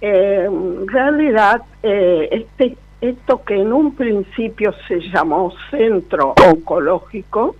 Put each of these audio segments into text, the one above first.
en realidad este, esto que en un principio se llamó centro oncológico,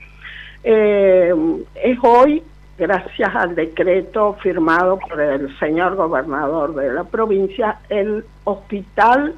es hoy gracias al decreto firmado por el señor gobernador de la provincia, el hospital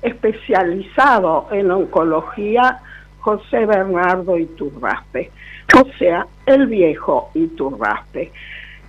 especializado en oncología José Bernardo Iturraspe, o sea, el viejo Iturraspe,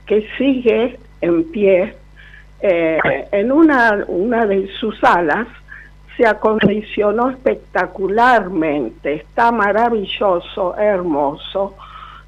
que sigue en pie eh, en una, una de sus salas, se acondicionó espectacularmente, está maravilloso, hermoso,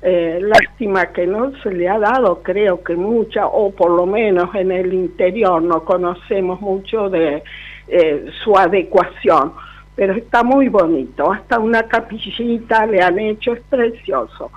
eh, lástima que no se le ha dado, creo que mucha, o por lo menos en el interior no conocemos mucho de eh, su adecuación, pero está muy bonito, hasta una capillita le han hecho, es precioso.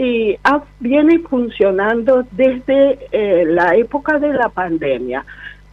Y viene funcionando desde eh, la época de la pandemia.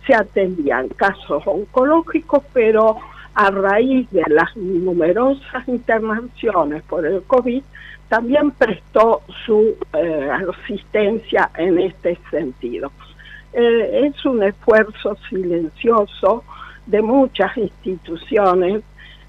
Se atendían casos oncológicos, pero a raíz de las numerosas internaciones por el COVID, también prestó su eh, asistencia en este sentido. Eh, es un esfuerzo silencioso de muchas instituciones,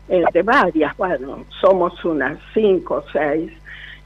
de varias, bueno, somos unas cinco o seis,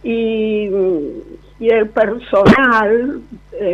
y, el personal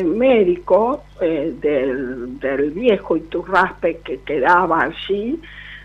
médico del, del viejo Iturraspe que quedaba allí,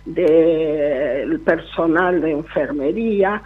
del personal de enfermería,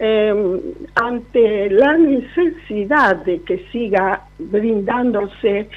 eh, ante la necesidad de que siga brindándose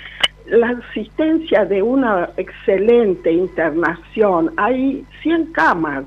la asistencia de una excelente internación. Hay 100 camas.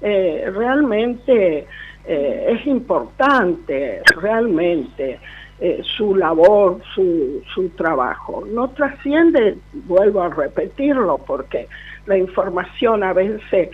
Eh, realmente eh, es importante, realmente, eh, su labor, su, su trabajo. No trasciende, vuelvo a repetirlo, porque la información a veces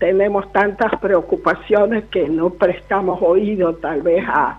tenemos tantas preocupaciones que no prestamos oído tal vez a,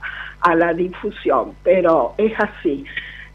la difusión, pero es así.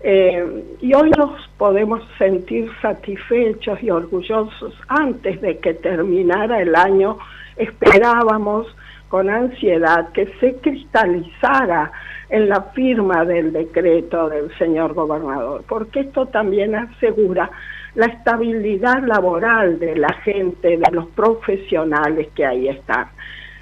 Eh, y hoy nos podemos sentir satisfechos y orgullosos. Antes de que terminara el año, esperábamos con ansiedad que se cristalizara en la firma del decreto del señor gobernador, porque esto también asegura la estabilidad laboral de la gente, de los profesionales que ahí están.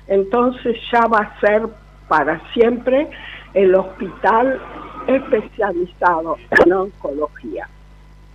Entonces ya va a ser para siempre el hospital especializado en oncología.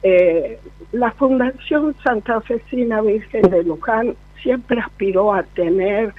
Eh, la Fundación Santa Fecina Virgen de Luján siempre aspiró a tener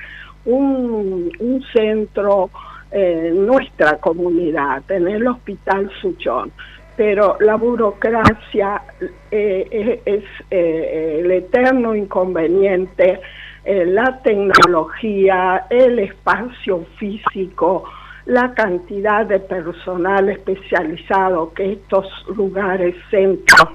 un, centro en nuestra comunidad, en el Hospital Suchón pero la burocracia eh, es eh, el eterno inconveniente, eh, la tecnología, el espacio físico, la cantidad de personal especializado que estos lugares, centros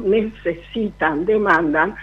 necesitan, demandan,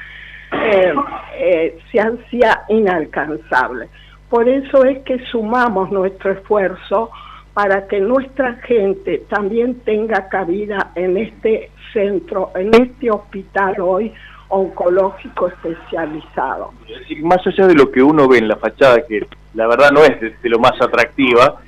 se hacía inalcanzable. Por eso es que sumamos nuestro esfuerzo para que nuestra gente también tenga cabida en este centro, en este hospital hoy oncológico especializado. Más allá de lo que uno ve en la fachada, que la verdad no es de, lo más atractiva,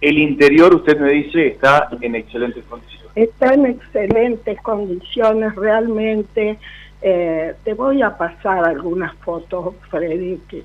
el interior, usted me dice, está en excelentes condiciones. Está en excelentes condiciones, realmente. Eh, te voy a pasar algunas fotos, Freddy, que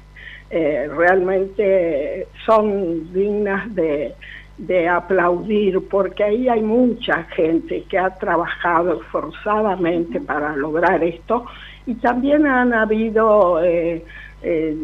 eh, realmente son dignas de, de aplaudir, porque ahí hay mucha gente que ha trabajado forzadamente para lograr esto y también han habido eh, eh,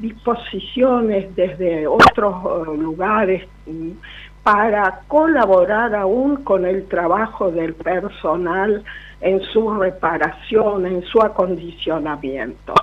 disposiciones desde otros lugares mm, para colaborar aún con el trabajo del personal en su reparación, en su acondicionamiento.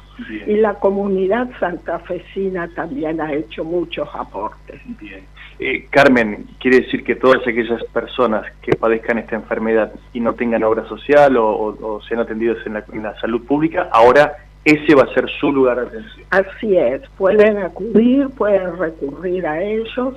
Y la comunidad santafesina también ha hecho muchos aportes. Bien. Eh, Carmen, ¿quiere decir que todas aquellas personas que padezcan esta enfermedad y no tengan obra social o, sean atendidos en la, salud pública, ahora ese va a ser su lugar de atención? Así es, pueden acudir, pueden recurrir a ellos,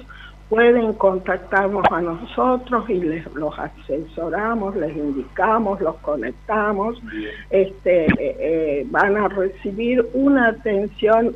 pueden contactarnos a nosotros y les los asesoramos, les indicamos, los conectamos, este, eh, eh, van a recibir una atención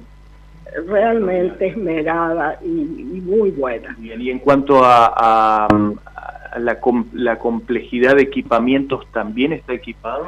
realmente esmerada y, muy buena. y en cuanto a, la, complejidad de equipamientos, ¿también está equipado?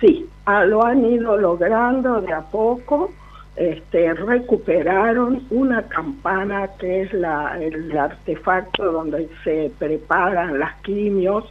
Sí, ah, lo han ido logrando de a poco. Este, recuperaron una campana que es el artefacto donde se preparan las quimios.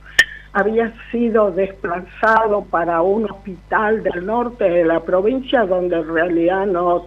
Había sido desplazado para un hospital del norte de la provincia donde en realidad no,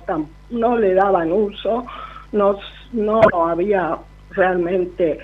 no le daban uso, no, no había realmente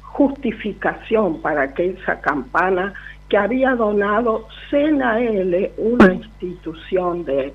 justificación para que esa campana que había donado CENAL, una institución de,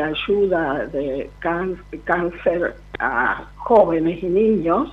ayuda de cáncer a jóvenes y niños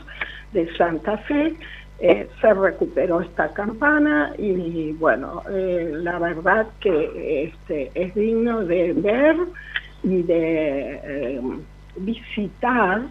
de Santa Fe, eh, se recuperó esta campana y bueno, eh, la verdad que este, es digno de ver y de eh, visitar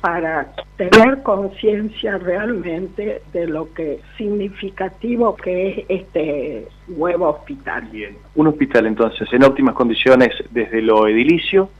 para tener conciencia realmente de lo que significativo que es este nuevo hospital. Bien, un hospital entonces en óptimas condiciones desde lo edilicio,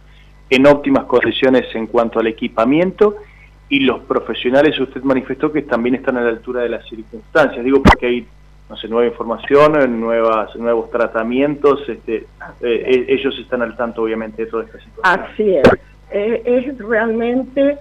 en óptimas condiciones en cuanto al equipamiento y los profesionales usted manifestó que también están a la altura de las circunstancias, digo porque hay no sé, nueva información, nuevas, nuevos tratamientos, este, eh, ellos están al tanto obviamente de toda esta situación. Así es, eh, es realmente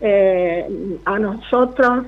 eh, a nosotros,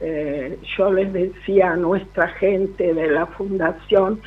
eh, yo les decía a nuestra gente de la fundación,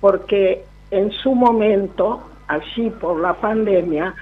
porque en su momento, allí por la pandemia,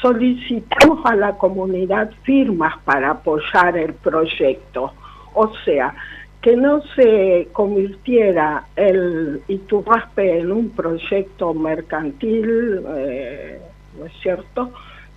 solicitamos a la comunidad firmas para apoyar el proyecto. O sea, que no se convirtiera el Iturraspe en un proyecto mercantil, eh, ¿no es cierto?,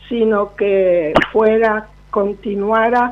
sino que fuera continuara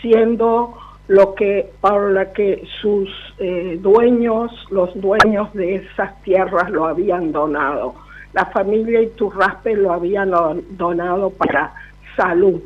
siendo lo que para que sus eh, dueños, los dueños de esas tierras lo habían donado. La familia Iturraspe lo habían donado para salud.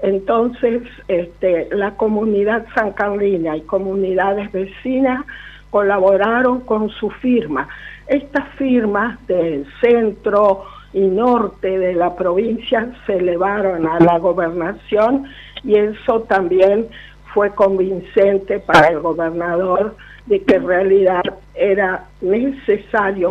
Entonces, este, la comunidad san Carlina y comunidades vecinas colaboraron con su firma. Estas firmas del centro, y norte de la provincia se elevaron a la gobernación y eso también fue convincente para el gobernador de que en realidad era necesario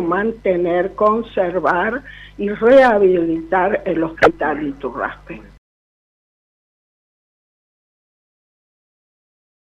mantener, conservar y rehabilitar el hospital Iturraspe.